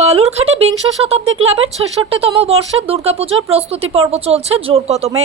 বালুরঘাটে বিংশ শতাব্দী ক্লাবের ছেষট্টিতম বর্ষের দুর্গাপুজোর প্রস্তুতি পর্ব চলছে জোর কদমে।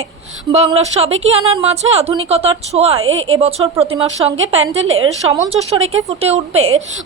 বাংলার সাবেকিয়ানার মাঝে আধুনিকতার ছোঁয়ায় এবছর প্রতিমার সঙ্গে প্যান্ডেলের সামঞ্জস্য রেখে ফুটে উঠবে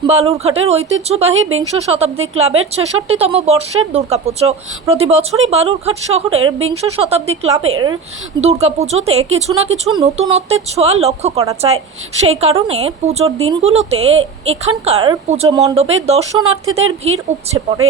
বালুরঘাটের ঐতিহ্যবাহী বিংশ শতাব্দী ক্লাবের ছেষট্টিতম বর্ষের দুর্গাপুজো। প্রতি বছরই বালুরঘাট শহরের বিংশ শতাব্দী ক্লাবের দুর্গাপুজোতে কিছু না কিছু নতুনত্বের ছোঁয়া লক্ষ্য করা যায়। সেই কারণে পুজোর দিনগুলোতে এখানকার পুজো মণ্ডপে দর্শনার্থীদের ভিড় উপচে পড়ে।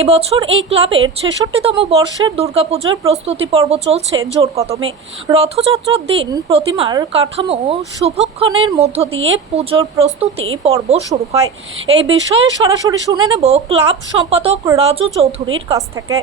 এবছর এই ক্লাবের ছেষট্টিতম বর্ষের দুর্গাপুজোর প্রস্তুতি পর্ব চলছে জোর কদমে। রথযাত্রার দিন প্রতিমার কাঠামো শুভক্ষণের মধ্য দিয়ে পুজোর প্রস্তুতি পর্ব শুরু হয়। এই বিষয়ে সরাসরি শুনে নেব ক্লাব সম্পাদক রাজু চৌধুরীর কাছ থেকে।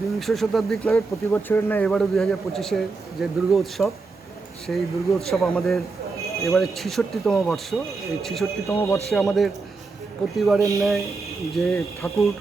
বিংশ শতাব্দী ক্লাবের প্রতি বছরের না এবারও দুই হাজার পঁচিশে যে দুর্গা উৎসব, সেই দুর্গা উৎসব আমাদের এবারে ছিষট্টিতম বর্ষ। এই ছিষট্টিতম বর্ষে আমাদের প্রতিবারের ন্যায় যে ঠাকুর,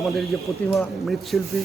আমাদের যে প্রতিমা মৃৎশিল্পী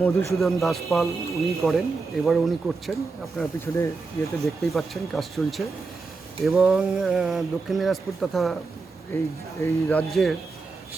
মধুসূদন দাসপাল উনি করেন, এবারে উনি করছেন। আপনারা পিছনে ইয়েতে দেখতেই পাচ্ছেন, কাজ চলছে। এবং দক্ষিণ দিনাজপুর তথা এই এই রাজ্যের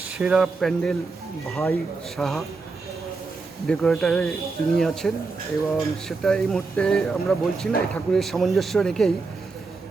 সেরা প্যান্ডেল ভাই সাহা ডেকোরেটারে তিনি আছেন। এবং সেটা এই মুহূর্তে আমরা বলছি না ঠাকুরের সামঞ্জস্য রেখেই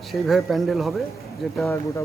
সেইভাবে প্যান্ডেল হবে যেটা গোটা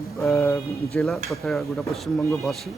জেলা তথা গোটা পশ্চিমবঙ্গবাসী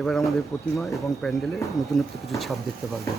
এবার আমাদের প্রতিমা এবং প্যান্ডেলে নতুনত্ব কিছু ছাপ দেখতে পারবেন।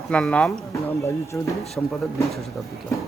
আপনার নাম? নাম রাজীব চৌধুরী সম্পাদক বিংশ শতাব্দী ক্লাব